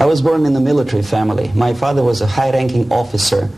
I was born in a military family. My father was a high-ranking officer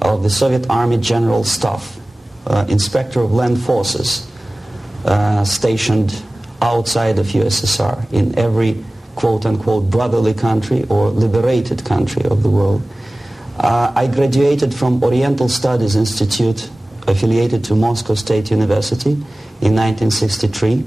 of the Soviet Army General Staff, uh, inspector of land forces, uh, stationed outside of USSR in every quote-unquote brotherly country or liberated country of the world. Uh, I graduated from Oriental Studies Institute affiliated to Moscow State University in 1963.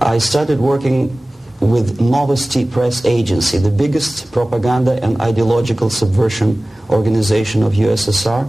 I started working with Novosti Press Agency, the biggest propaganda and ideological subversion organization of USSR,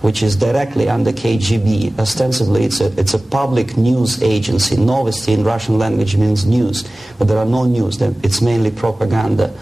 which is directly under KGB. Ostensibly, it's a, it's a public news agency. Novosti in Russian language means news, but there are no news. It's mainly propaganda.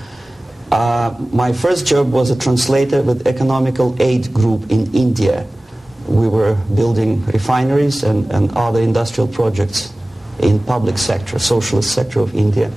Uh, my first job was a translator with Economical Aid Group in India. We were building refineries and, and other industrial projects in public sector, socialist sector of India.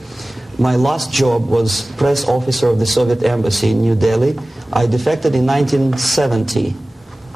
My last job was press officer of the Soviet embassy in New Delhi. I defected in 1970,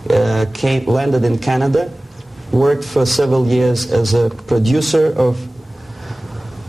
uh, came, landed in Canada, worked for several years as a producer of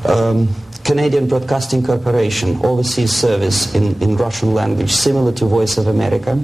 um, Canadian Broadcasting Corporation, overseas service in, in Russian language, similar to Voice of America.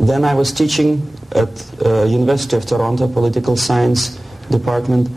Then I was teaching at uh, University of Toronto Political Science Department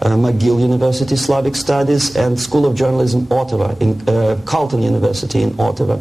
McGill University Slavic Studies and School of Journalism Ottawa, in uh, Carleton University in Ottawa.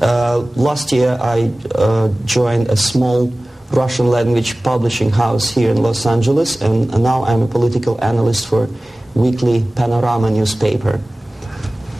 Uh, last year I uh, joined a small Russian language publishing house here in Los Angeles and, and now I'm a political analyst for weekly Panorama newspaper.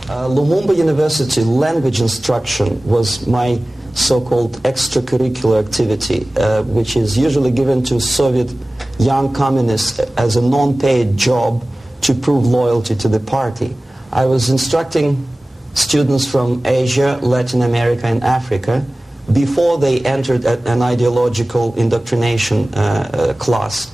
Uh, Lumumba University language instruction was my so-called extracurricular activity, uh, which is usually given to Soviet young communists as a non-paid job to prove loyalty to the party. I was instructing students from Asia, Latin America, and Africa before they entered an ideological indoctrination uh, uh, class.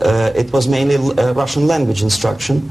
Uh, it was mainly uh, Russian language instruction,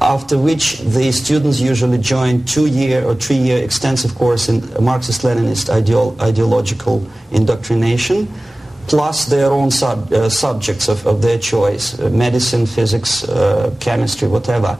after which the students usually join two-year or three-year extensive course in Marxist-Leninist ideolo ideological indoctrination, plus their own sub, uh, subjects of, of, their choice, uh, medicine, physics, uh, chemistry, whatever.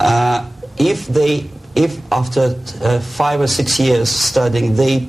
Uh, if they, if after uh, five or six years studying, they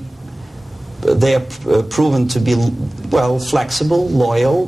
they are uh, proven to be well flexible, loyal,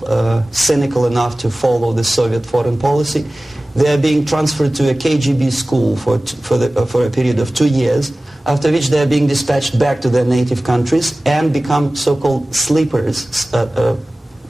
cynical enough to follow the Soviet foreign policy, they are being transferred to a KGB school for, for, the, for a period of two years after which they are being dispatched back to their native countries and become so-called sleepers, uh, uh,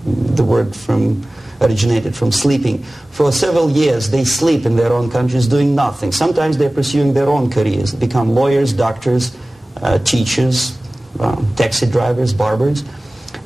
the word from originated from sleeping. For several years, they sleep in their own countries doing nothing. Sometimes they're pursuing their own careers, become lawyers, doctors, uh, teachers, um, taxi drivers, barbers.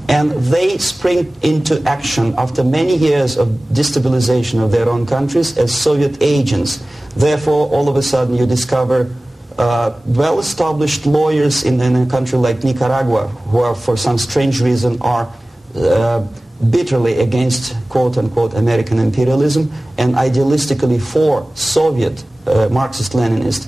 And they spring into action after many years of destabilization of their own countries as Soviet agents. Therefore, all of a sudden, you discover uh, well-established lawyers in, in, a country like Nicaragua who are, for some strange reason, are uh, bitterly against quote-unquote American imperialism and idealistically for Soviet uh, Marxist-Leninist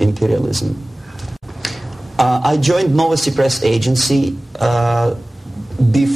imperialism. Uh, I joined Novosti Press Agency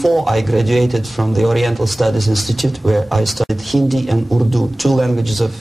uh, before I graduated from the Oriental Studies Institute where I studied Hindi and Urdu, two languages of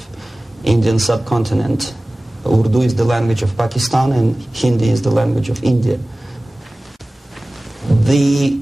Indian subcontinent. Urdu is the language of Pakistan and Hindi is the language of India. The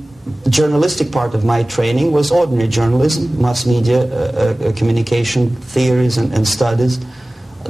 journalistic part of my training was ordinary journalism, mass media, uh, uh, communication theories and, and, studies.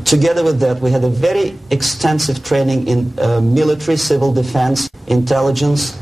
Together with that, we had a very extensive training in uh, military, civil defense, intelligence,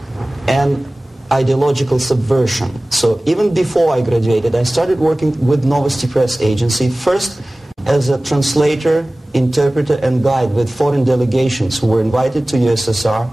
and ideological subversion. So even before I graduated, I started working with Novosti Press Agency, first as a translator interpreter and guide with foreign delegations who were invited to USSR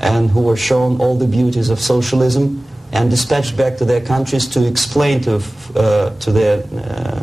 and who were shown all the beauties of socialism and dispatched back to their countries to explain to, uh, to their uh,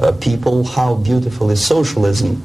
uh, people how beautiful is socialism.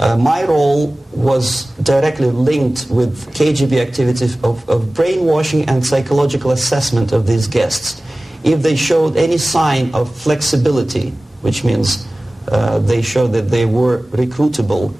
Uh, my role was directly linked with KGB activities of, of brainwashing and psychological assessment of these guests. If they showed any sign of flexibility, which means uh, they showed that they were recruitable.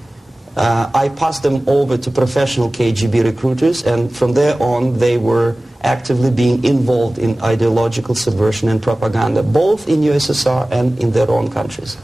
Uh, I passed them over to professional KGB recruiters, and from there on, they were actively being involved in ideological subversion and propaganda, both in USSR and in their own countries.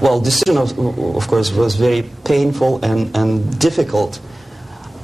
Well, decision, of, of course, was very painful and, and difficult.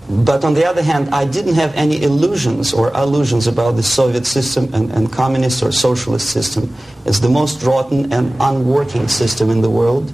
But on the other hand, I didn't have any illusions or illusions about the Soviet system and, and communist or socialist system. It's the most rotten and unworking system in the world.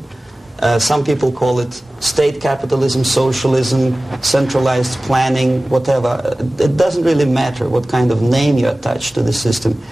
Uh, some people call it state capitalism, socialism, centralized planning, whatever. It doesn't really matter what kind of name you attach to the system.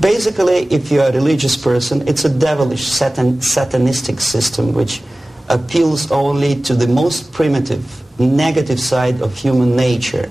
Basically, if you're a religious person, it's a devilish, satan, satanistic system which appeals only to the most primitive, negative side of human nature.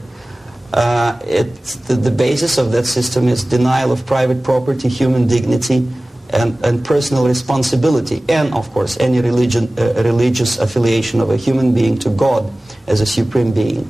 Uh, it, the, the basis of that system is denial of private property, human dignity, and, and, personal responsibility, and of course any religion, uh, religious affiliation of a human being to God as a supreme being.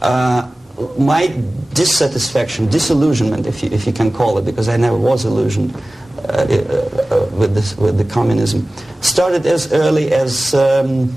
Uh, my dissatisfaction, disillusionment, if you, if you can call it, because I never was illusioned uh, uh, uh, with, this, with the communism, started as early as um,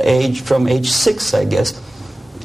age, from age six, I guess.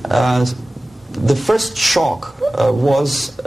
Uh, the first shock was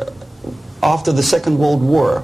after the Second World War,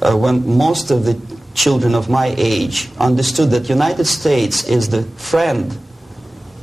when most of the children of my age understood that United States is the friend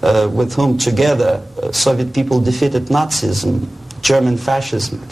uh, with whom together uh, Soviet people defeated Nazism, German fascism,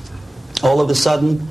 all of a sudden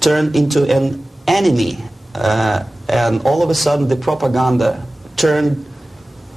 turned into an enemy. Uh, and all of a sudden the propaganda turned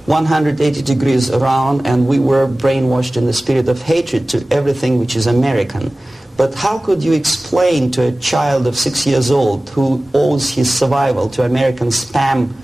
180 degrees around and we were brainwashed in the spirit of hatred to everything which is American. But how could you explain to a child of six years old who owes his survival to American spam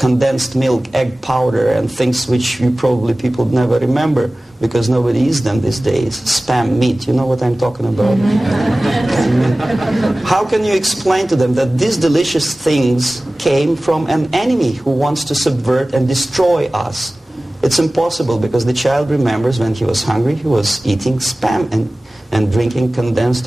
condensed milk, egg powder, and things which you probably people never remember because nobody eats them these days. Spam meat, you know what I'm talking about? How can you explain to them that these delicious things came from an enemy who wants to subvert and destroy us? It's impossible because the child remembers when he was hungry, he was eating spam and, and drinking condensed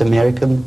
American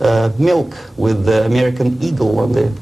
uh, milk with the American eagle on the,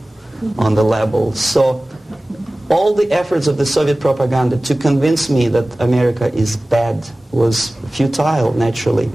on the label. So all the efforts of the Soviet propaganda to convince me that America is bad was futile, naturally.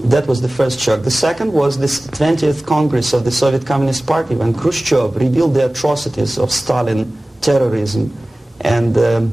That was the first shock. The second was this 20th Congress of the Soviet Communist Party when Khrushchev revealed the atrocities of Stalin terrorism and um,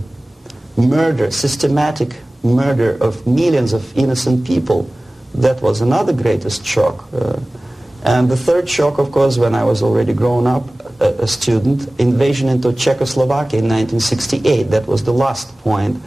murder, systematic murder of millions of innocent people. That was another greatest shock. Uh, and the third shock, of course, when I was already grown up, a, student, invasion into Czechoslovakia in 1968. That was the last point.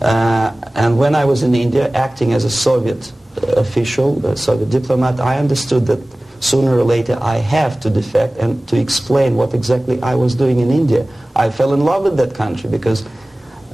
Uh, and when I was in India acting as a Soviet official, a Soviet diplomat, I understood that sooner or later I have to defect and to explain what exactly I was doing in India. I fell in love with that country because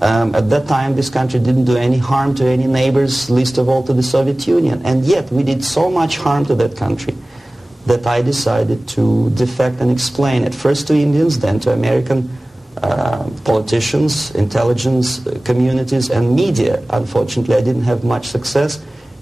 um, at that time this country didn't do any harm to any neighbors, least of all to the Soviet Union. And yet we did so much harm to that country that I decided to defect and explain at first to Indians, then to American uh, politicians, intelligence uh, communities, and media. Unfortunately, I didn't have much success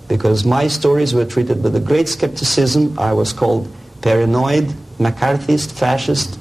because my stories were treated with a great skepticism. I was called paranoid, McCarthyist, fascist,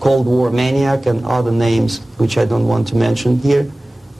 Cold War maniac, and other names which I don't want to mention here.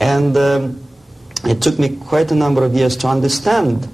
And um, it took me quite a number of years to understand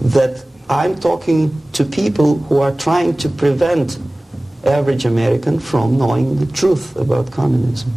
that I'm talking to people who are trying to prevent average American from knowing the truth about communism.